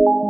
you